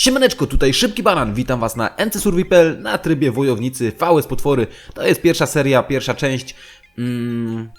Siemaneczko, tutaj Szybki Banan, witam was na NC Survival na trybie Wojownicy VS Potwory. To jest pierwsza seria, pierwsza część. Mm,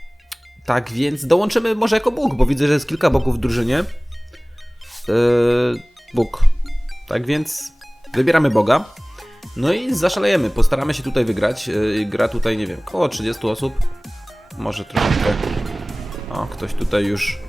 tak więc dołączymy może jako Bóg, bo widzę, że jest kilka boków w drużynie. Yy, Bóg. Tak więc wybieramy Boga. No i zaszalejemy, postaramy się tutaj wygrać. Yy, gra tutaj, nie wiem, około 30 osób. Może troszeczkę. O, ktoś tutaj już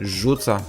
rzuca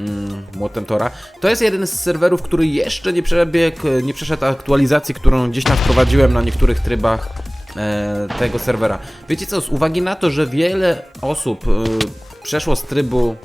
mm, młotem Tora. To jest jeden z serwerów, który jeszcze nie przebiegł, nie przeszedł aktualizacji, którą gdzieś tam wprowadziłem na niektórych trybach e, tego serwera. Wiecie co, z uwagi na to, że wiele osób e, przeszło z trybu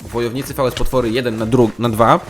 Wojownicy VS Potwory 1 na, na 2,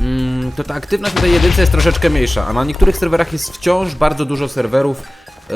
mm, to ta aktywność na tej jedynce jest troszeczkę mniejsza, a na niektórych serwerach jest wciąż bardzo dużo serwerów, e,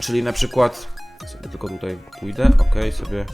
czyli na przykład... Sobie tylko tutaj pójdę, ok, sobie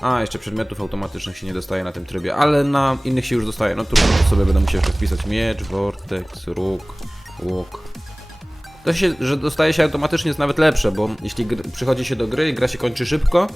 a, jeszcze przedmiotów automatycznych się nie dostaje na tym trybie, ale na innych się już dostaje. No to sobie będę musiał wpisać miecz, vortex, róg, łuk. To się, że dostaje się automatycznie jest nawet lepsze, bo jeśli przychodzi się do gry i gra się kończy szybko,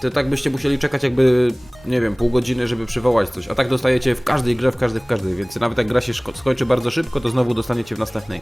to tak byście musieli czekać jakby, nie wiem, pół godziny, żeby przywołać coś. A tak dostajecie w każdej grze, w każdej, w każdej, więc nawet jak gra się skończy bardzo szybko, to znowu dostaniecie w następnej.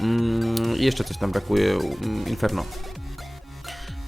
Mm, jeszcze coś tam brakuje, Inferno.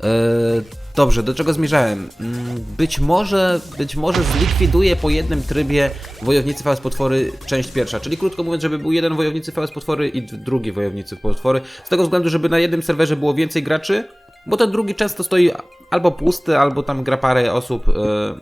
E, Dobrze, do czego zmierzałem? Mm, Być może, być może zlikwiduję po jednym trybie Wojownicy VS Potwory część pierwsza, czyli krótko mówiąc, żeby był jeden Wojownicy VS Potwory i drugi Wojownicy Potwory, z tego względu, żeby na jednym serwerze było więcej graczy, bo ten drugi często stoi albo pusty, albo tam gra parę osób. E,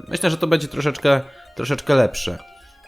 Myślę, że to będzie troszeczkę, troszeczkę lepsze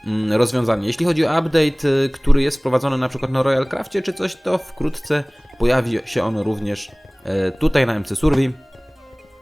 mm, rozwiązanie. Jeśli chodzi o update, y, który jest wprowadzony na przykład na Royal Crafcie czy coś, to wkrótce pojawi się on również e, tutaj na MC Survey.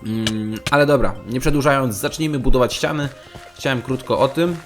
Mm, ale dobra, nie przedłużając, zacznijmy budować ściany. Chciałem krótko o tym.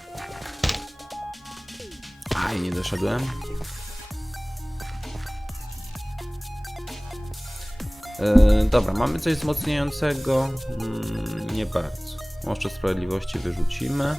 Aj, nie doszedłem. E, dobra, mamy coś wzmocniającego? Mm, nie bardzo. Może sprawiedliwości wyrzucimy.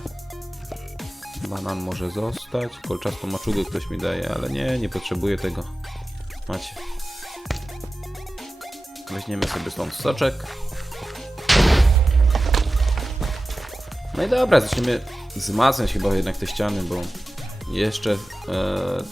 Banan może zostać. Kolczastą maczugę ktoś mi daje, ale nie, nie potrzebuję tego. Macie. Weźmiemy sobie stąd soczek. No i dobra, zaczniemy wzmacniać chyba jednak te ściany, bo jeszcze e,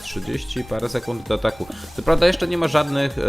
30 parę sekund do ataku. Co prawda jeszcze nie ma żadnych e,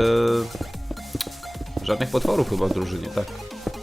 żadnych potworów chyba w drużynie, tak.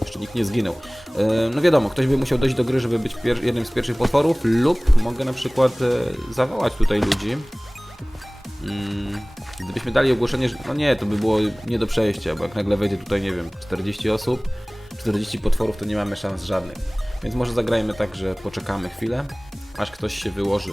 Jeszcze nikt nie zginął. E, no wiadomo, ktoś by musiał dojść do gry, żeby być jednym z pierwszych potworów, lub mogę na przykład e, zawołać tutaj ludzi. Mm, gdybyśmy dali ogłoszenie, że no nie, to by było nie do przejścia, bo jak nagle wejdzie tutaj, nie wiem, 40 osób, 40 potworów, to nie mamy szans żadnych. Więc może zagrajmy tak, że poczekamy chwilę, aż ktoś się wyłoży.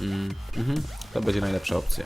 Mm, mhm, to będzie najlepsza opcja.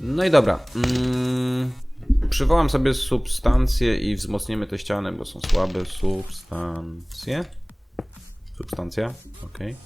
No i dobra. Mm, przywołam sobie substancje i wzmocnimy te ściany, bo są słabe substancje. Substancja, okej.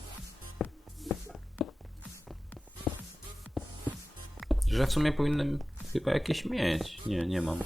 Że w sumie powinienem chyba jakieś mieć. Nie, nie mam.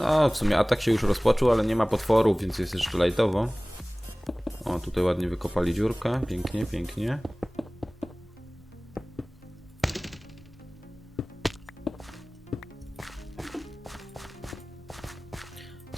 No, w sumie atak się już rozpoczął, ale nie ma potworów, więc jest jeszcze lajtowo. O, tutaj ładnie wykopali dziurkę. Pięknie, pięknie.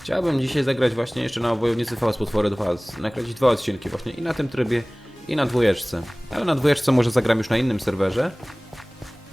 Chciałbym dzisiaj zagrać właśnie jeszcze na Wojownicy VS Potwory 2, nakręcić dwa odcinki właśnie i na tym trybie, i na dwójeczce. Ale na dwójeczce może zagram już na innym serwerze.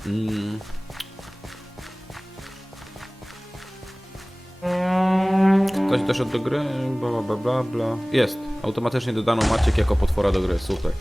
Mm. Ktoś doszedł do gry, bla bla bla bla. Jest, automatycznie dodano Maciek jako potwora do gry, super.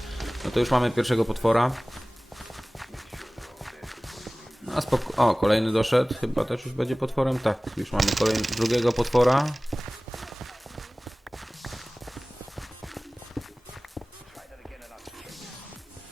No to już mamy pierwszego potwora. A spoko... O, kolejny doszedł. Chyba też już będzie potworem. Tak, już mamy kolejny, drugiego potwora.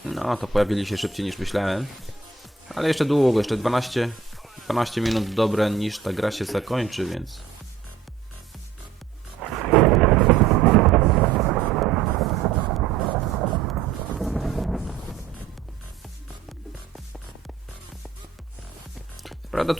No, to pojawili się szybciej niż myślałem. Ale jeszcze długo, jeszcze 12, 12 minut dobre, niż ta gra się zakończy, więc...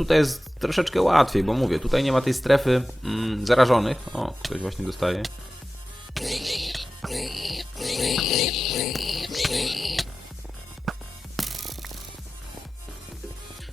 tutaj jest troszeczkę łatwiej, bo mówię, tutaj nie ma tej strefy mm, zarażonych. O, ktoś właśnie dostaje.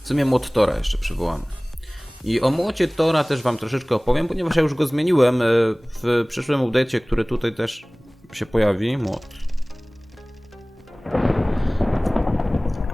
W sumie młot Tora jeszcze przywołamy. I o młocie Tora też Wam troszeczkę opowiem, ponieważ ja już go zmieniłem e, w przyszłym update'cie, który tutaj też się pojawi. Młot.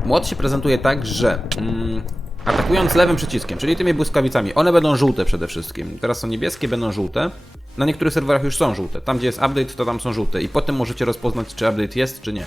Młot się prezentuje tak, że mm, atakując lewym przyciskiem, czyli tymi błyskawicami, one będą żółte przede wszystkim. Teraz są niebieskie, będą żółte. Na niektórych serwerach już są żółte. Tam, gdzie jest update, to tam są żółte. I potem możecie rozpoznać, czy update jest, czy nie.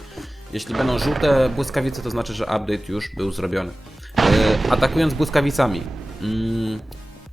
Jeśli będą żółte błyskawice, to znaczy, że update już był zrobiony. E, atakując błyskawicami, mm,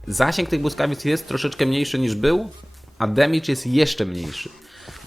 zasięg tych błyskawic jest troszeczkę mniejszy niż był, a damage jest jeszcze mniejszy.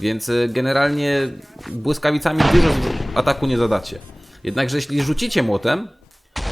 Więc e, generalnie błyskawicami dużo ataku nie zadacie. Jednakże jeśli rzucicie młotem,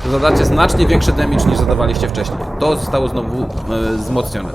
to zadacie znacznie większy damage niż zadawaliście wcześniej. To zostało znowu e, wzmocnione.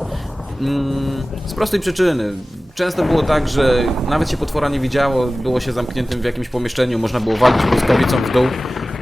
Mm, z prostej przyczyny. Często było tak, że nawet się potwora nie widziało, było się zamkniętym w jakimś pomieszczeniu, można było walić błyskawicą w dół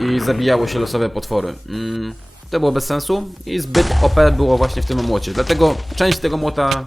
i zabijało się losowe potwory. Mm, to było bez sensu i zbyt OP było właśnie w tym młocie. Dlatego część tego młota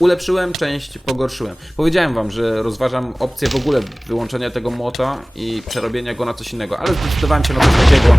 ulepszyłem, część pogorszyłem. Powiedziałem wam, że rozważam opcję w ogóle wyłączenia tego młota i przerobienia go na coś innego, ale zdecydowałem się na coś takiego.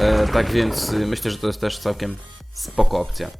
E, tak więc y, myślę, że to jest też całkiem spoko opcja.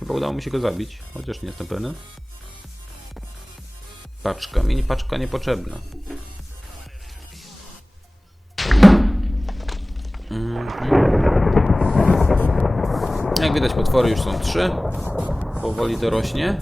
Chyba udało mi się go zabić, chociaż nie jestem pewny. Paczka, mini paczka niepotrzebna. Mhm. Jak widać potwory już są trzy. Powoli to rośnie.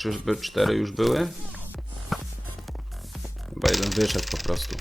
Czyżby cztery już były? Chyba jeden wyszedł po prostu.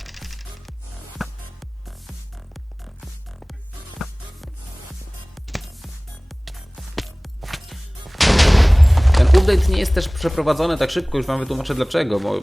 Ten update nie jest też przeprowadzony tak szybko, już wam wytłumaczę dlaczego, bo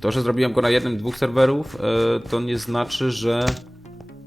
to, że zrobiłem go na jednym, dwóch serwerów, e, to nie znaczy, że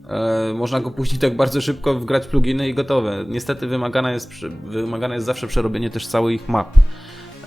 e, można go puścić tak bardzo szybko, wgrać pluginy i gotowe. Niestety wymagane jest, wymagane jest zawsze przerobienie też całych map.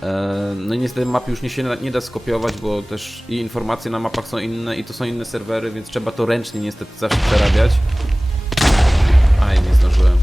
E, No i niestety map już nie się nie da skopiować, bo też i informacje na mapach są inne i to są inne serwery, więc trzeba to ręcznie niestety zawsze przerabiać. Aj, nie zdążyłem.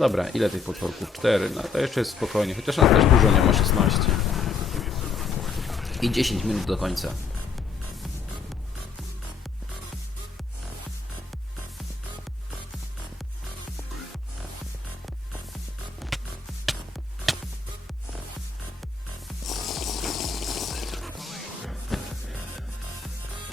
Dobra, ile tych potworków? 4. No to jeszcze jest spokojnie, chociaż on też dużo nie ma 16. I 10 minut do końca.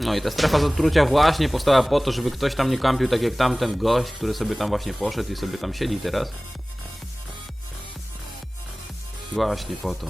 No i ta strefa zatrucia właśnie powstała po to, żeby ktoś tam nie kampił tak jak tamten gość, który sobie tam właśnie poszedł i sobie tam siedzi teraz. Właśnie po to.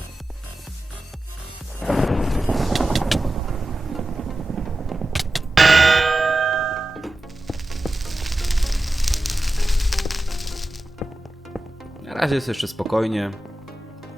Na razie jest jeszcze spokojnie,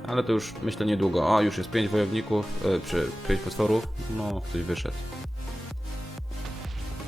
ale to już myślę niedługo. O, już jest 5 wojowników, e, czy 5 potworów. No, ktoś wyszedł.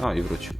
O, i wrócił.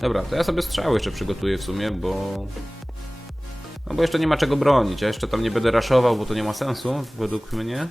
Dobra, to ja sobie strzały jeszcze przygotuję w sumie, bo... No bo jeszcze nie ma czego bronić, ja jeszcze tam nie będę raszował, bo to nie ma sensu, według mnie.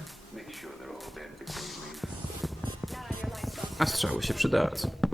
A strzały się przydadzą.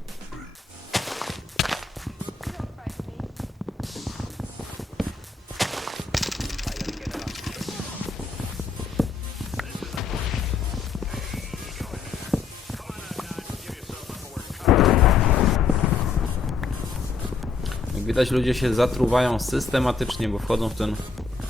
Widać ludzie się zatruwają systematycznie, bo wchodzą w ten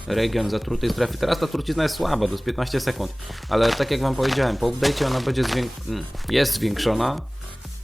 region zatrutej strefy. Teraz ta trucizna jest słaba, to jest 15 sekund, ale tak jak wam powiedziałem, po update'cie ona będzie zwięk... mm, jest zwiększona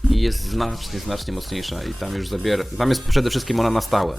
i jest znacznie, znacznie mocniejsza i tam już zabiera... Tam jest przede wszystkim ona na stałe.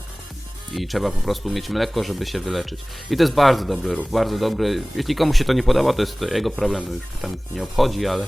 I trzeba po prostu mieć mleko, żeby się wyleczyć. I to jest bardzo dobry ruch, bardzo dobry. Jeśli komuś się to nie podoba, to jest to jego problem, już tam nie obchodzi, ale,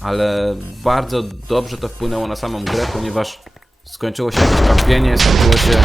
ale bardzo dobrze to wpłynęło na samą grę, ponieważ skończyło się jakieś kampienie, skończyło się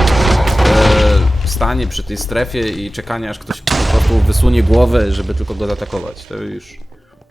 e, stanie przy tej strefie i czekanie aż ktoś po prostu wysunie głowę, żeby tylko go zaatakować. To już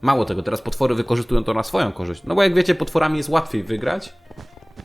mało tego, teraz potwory wykorzystują to na swoją korzyść. No bo jak wiecie, potworami jest łatwiej wygrać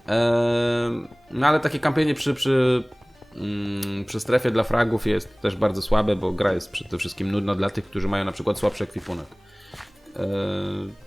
Eee, no ale takie kampienie przy, przy, mm, przy strefie dla fragów jest też bardzo słabe, bo gra jest przede wszystkim nudna dla tych, którzy mają na przykład słabszy ekwipunek. Eee,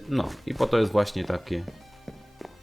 no i po to jest właśnie takie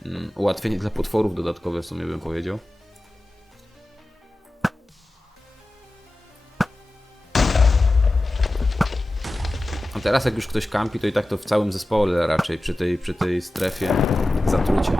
mm, ułatwienie dla potworów dodatkowe w sumie bym powiedział. A teraz jak już ktoś kampi, to i tak to w całym zespole raczej przy tej, przy tej strefie zatrucie.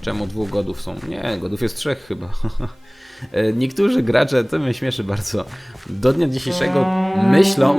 Czemu dwóch godów są? Nie, godów jest trzech chyba. E, Niektórzy gracze, to mnie śmieszy bardzo, do dnia dzisiejszego myślą,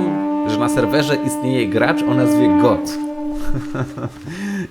że na serwerze istnieje gracz o nazwie God.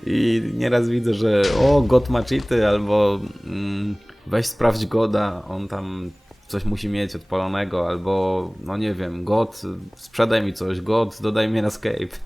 I nieraz widzę, że o, God ma cheaty, albo mm, weź sprawdź Goda, on tam coś musi mieć odpalonego, albo no nie wiem, God, sprzedaj mi coś, God, dodaj mnie na Skype.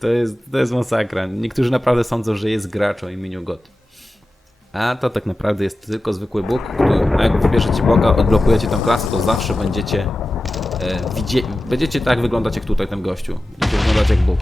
To jest, to jest masakra. Niektórzy naprawdę sądzą, że jest gracz o imieniu God. A to tak naprawdę jest tylko zwykły Bóg, który a jak wybierzecie Boga, odblokujecie tę klasę, to zawsze będziecie e, będziecie tak wyglądać jak tutaj ten gościu. Będziecie wyglądać jak Bóg.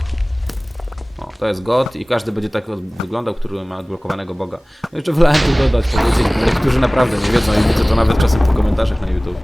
To jest God i każdy będzie tak wyglądał, który ma odblokowanego Boga. No jeszcze wolałem tu dodać, powiedzieć, niektórzy naprawdę nie wiedzą i widzę to nawet czasem w komentarzach na YouTube.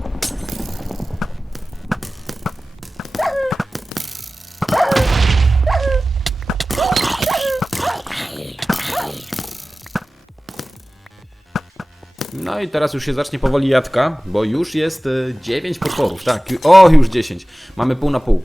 No i teraz już się zacznie powoli jadka, bo już jest y, 9 potworów, tak, o już 10, mamy pół na pół.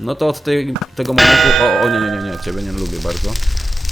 No to od tej, tego momentu, o, o nie, nie, nie, nie, ciebie nie lubię bardzo.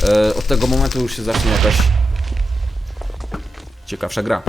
E, od tego momentu już się zacznie jakaś ciekawsza gra.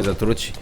I zatruci.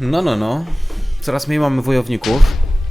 No, no, no. Coraz mniej mamy wojowników,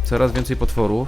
coraz więcej potworów.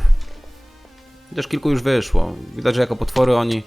Też kilku już wyszło. Widać, że jako potwory oni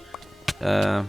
e,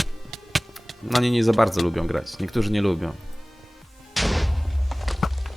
na nie nie za bardzo lubią grać. Niektórzy nie lubią.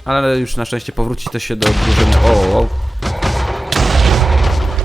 Ale już na szczęście powrócić to się do drużyny. O, o.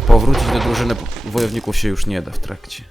Powrócić do drużyny wojowników się już nie da w trakcie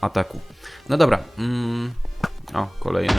ataku. No dobra. Mm. O, kolejny.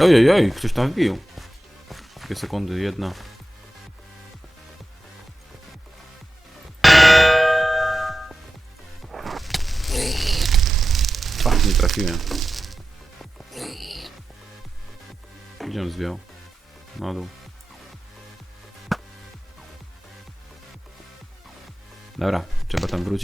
Ojej, oj, ktoś tam wbił. Dwie sekundy, jedna.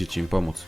I im pomóc.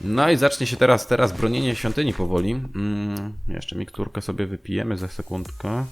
No i zacznie się teraz, teraz bronienie świątyni powoli. Mm, jeszcze mikturkę sobie wypijemy za sekundkę.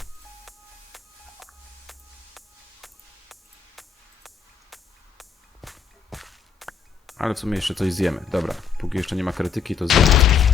Ale w sumie jeszcze coś zjemy. Dobra, póki jeszcze nie ma krytyki, to zjemy.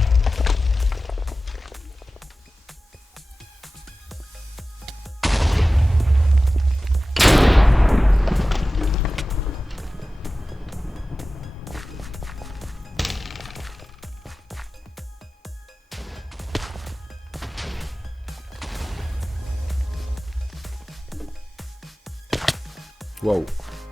Wow.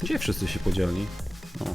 Gdzie wszyscy się podzieli? No.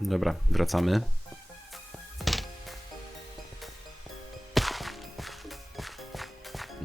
Dobra, wracamy.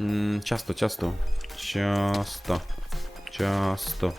Mm, ciasto, ciasto. Ciasto. Ciasto.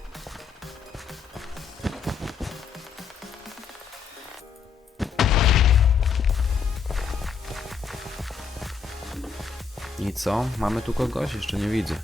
I co? Mamy tu kogoś? Jeszcze nie widzę.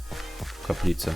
Kaplicę.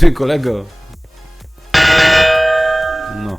Ty kolego. No.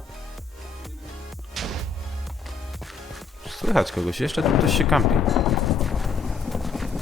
Słychać kogoś, jeszcze tu ktoś się kampi.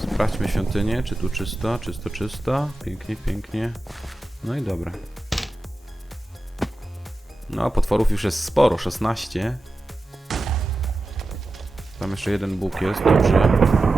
Sprawdźmy świątynię, czy tu czysto, czysto, czysto. Pięknie, pięknie. No i dobra. No, potworów już jest sporo, 16. Tam jeszcze jeden Bóg jest, dobrze.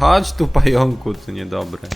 Chodź tu pająku, ty niedobry.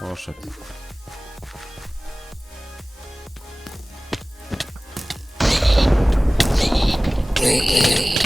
Poszedł. No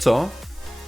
co?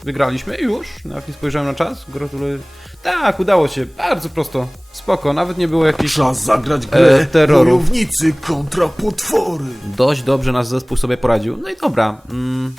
Wygraliśmy już? Nawet nie spojrzałem na czas. Gratuluję. Tak, udało się. Bardzo prosto. Spoko, nawet nie było jakichś... Czas zagrać grę E, terroru. Wojownicy kontra potwory. Dość dobrze nasz zespół sobie poradził. No i dobra. Mm,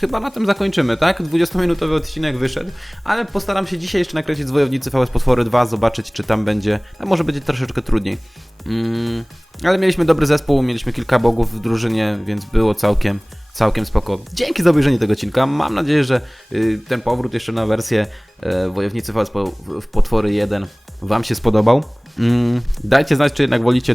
chyba na tym zakończymy, tak? 20-minutowy odcinek wyszedł, ale postaram się dzisiaj jeszcze nakręcić z Wojownicy VS Potwory 2, zobaczyć czy tam będzie, a może będzie troszeczkę trudniej. Mm, ale mieliśmy dobry zespół, mieliśmy kilka bogów w drużynie, więc było całkiem, całkiem spoko. Dzięki za obejrzenie tego odcinka. Mam nadzieję, że y, ten powrót jeszcze na wersję e, Wojownicy VS po, w- w Potwory 1 Wam się spodobał. Mm, dajcie znać, czy jednak wolicie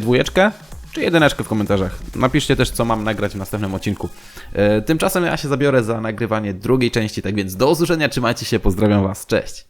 dwójeczkę, czy jedyneczkę w komentarzach. Napiszcie też, co mam nagrać w następnym odcinku. E, tymczasem ja się zabiorę za nagrywanie drugiej części, tak więc do usłyszenia, trzymajcie się, pozdrawiam Was, cześć!